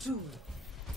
two,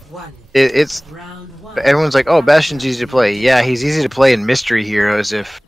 one. It, it's one. everyone's like, oh, Bastion's easy to play. Yeah, he's easy to play in Mystery Heroes if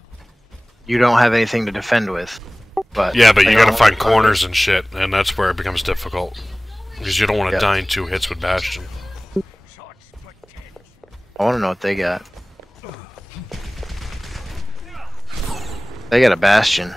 you don't have anything to defend with. But Yeah, but you gotta find corners and shit, and that's where it becomes difficult. Because you don't want to Yeah. die in two hits with Bastion. I want to know what they got. They got a Bastion.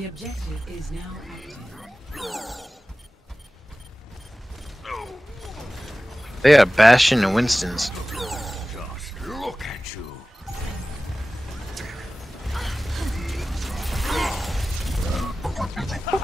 The objective is now active. They got a Bastion and Winston's. Just look at you.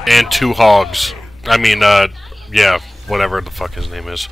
And two hogs. I mean, uh, yeah, whatever the fuck his name is.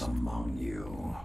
Walks among you.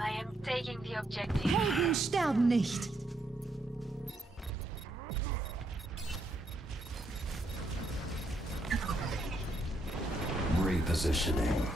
I am taking the objective. Helden sterben nicht. Repositioning.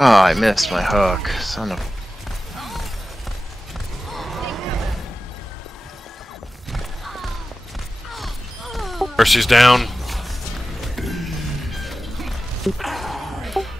Oh, I missed my hook. Son of. Mercy's down.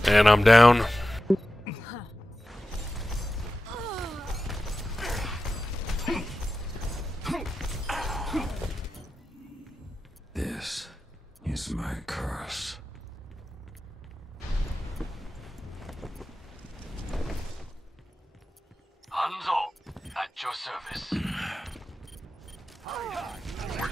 And I'm down. This is my curse. Hanzo, at your service.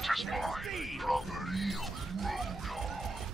Which is mine, property of Roadhog.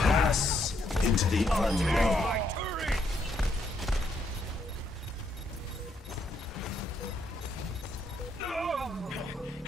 Pass into the unknown.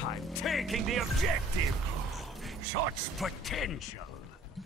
I'm taking the objective. Shots potential.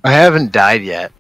I haven't died yet,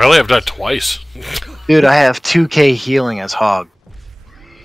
Really, I've died twice. dude. I have 2k healing as Hog.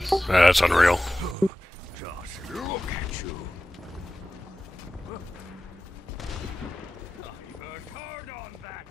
Yeah, that's unreal. Just look at you. I worked hard on that.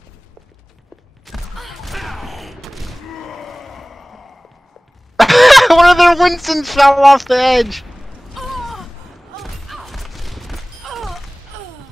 One of their Winstons fell off the edge.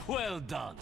Well done.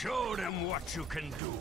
Show them what you can do.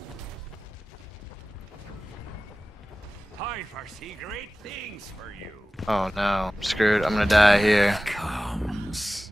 I foresee great things for you. Oh no, I'm screwed. I'm gonna die here. Comes.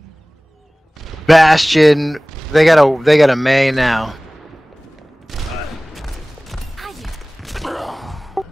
Bastion. They got a they got a Mei now.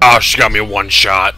Oh, she got me a one shot.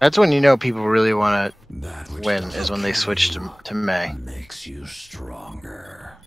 That's when you know people really want to win is when they switch to you to Mei. makes you stronger.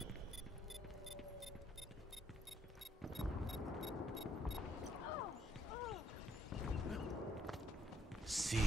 See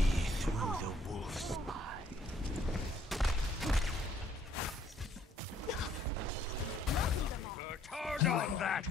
through the wolf's eye. Worked hard on that.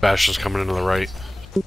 Bastion's coming into the right. Down.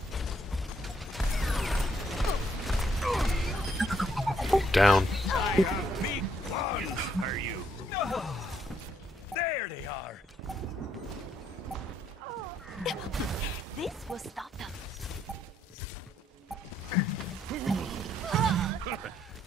I have big plans for you. There they are. This will stop them.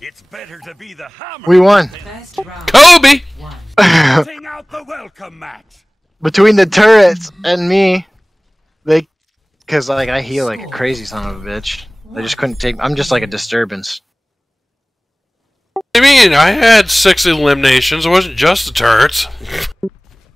It's better to be the hammer. We won. First round. Kobe! Out the welcome match. Between the turrets and me, they, cause like I heal like a crazy son of a bitch. They just couldn't take. I'm just like a disturbance. I mean, I had six eliminations. It wasn't just the turrets.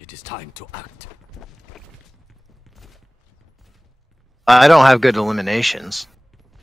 It is time to act. I don't have good eliminations.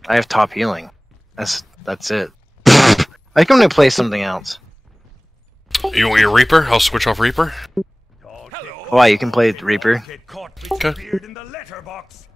I have top healing. That's that's it. I come to play something else. You want your Reaper? I'll switch off Reaper. Why you can play Reaper? Get caught with Okay. your beard in the letterbox.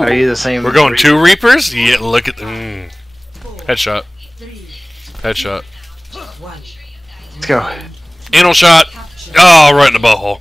Are you the same? We're going two Reapers? Yeah, look at mm. Headshot. Three, Headshot. Let's go. Anal shot. Oh, right in the butthole.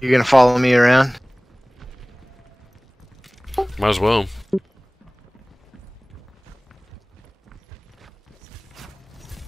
You gonna follow me around? Might as well.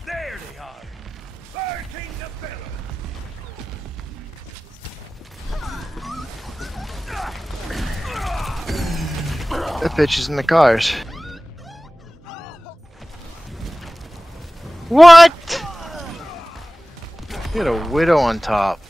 There they are. Bursting the billows. That bitch is in the cars. What? You got a widow on top.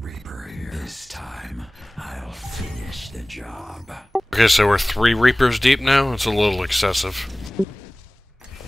Reaper here. This time, I'll finish the job. Okay, so we're three Reapers deep now? It's a little excessive.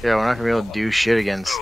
Yeah, we're not gonna be able to do shit against.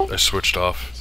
I switched off.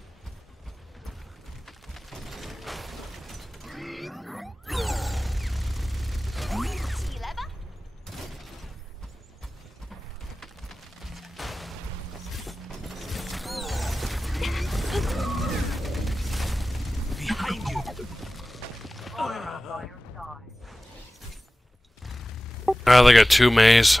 Ah, they got two Meis.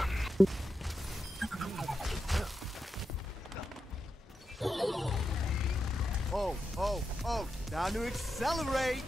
Oh, oh, oh, time to accelerate.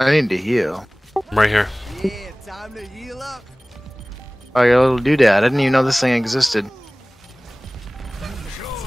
I need to heal. I'm right here. Yeah, time to heal up. Oh, I got a little doodad. I didn't even know this thing existed. Show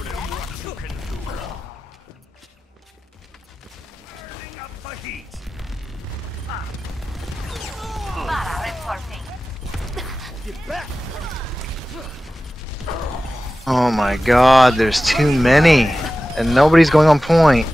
my god, there's too many. And nobody's going on point.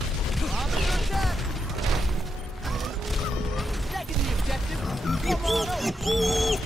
Taking the objective. Come on up.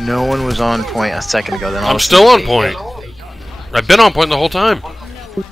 No one was on point a second ago. Then I'm still on point. I've been on point the whole time. sudden-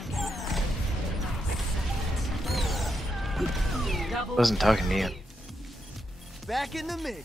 wasn't talking to you. Back in the mix.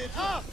it up.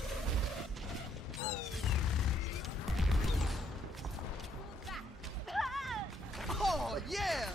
Oh yeah.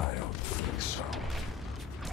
I don't think so.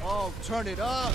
Oh, turn it up.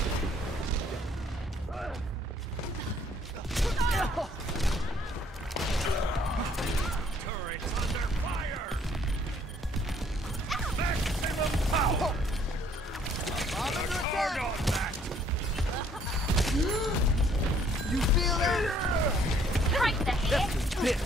Head.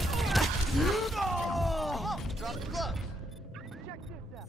Oh, drop the glove. Check this out.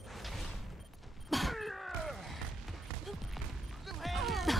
Little hand here.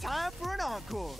Time for an encore.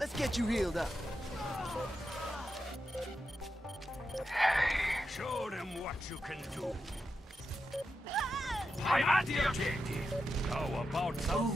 Let's get you healed up. Show them what you can do. I'm at the objective. How about some.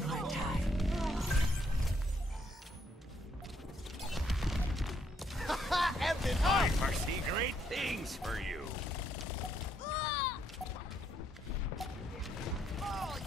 F it I foresee great things for you. Oh.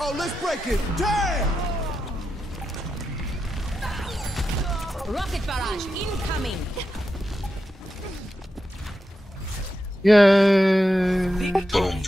Oh, let's break it. Damn. Rocket barrage incoming. Yay! Boom.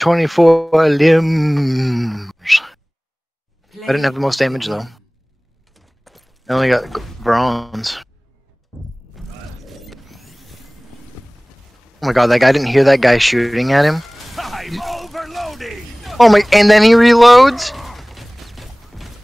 24 limbs. I didn't have the most damage though. I only got bronze. Oh my god, that guy didn't hear that guy shooting at him. I'm overloading. Oh my, and then he reloads?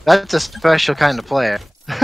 That's a special kind of player.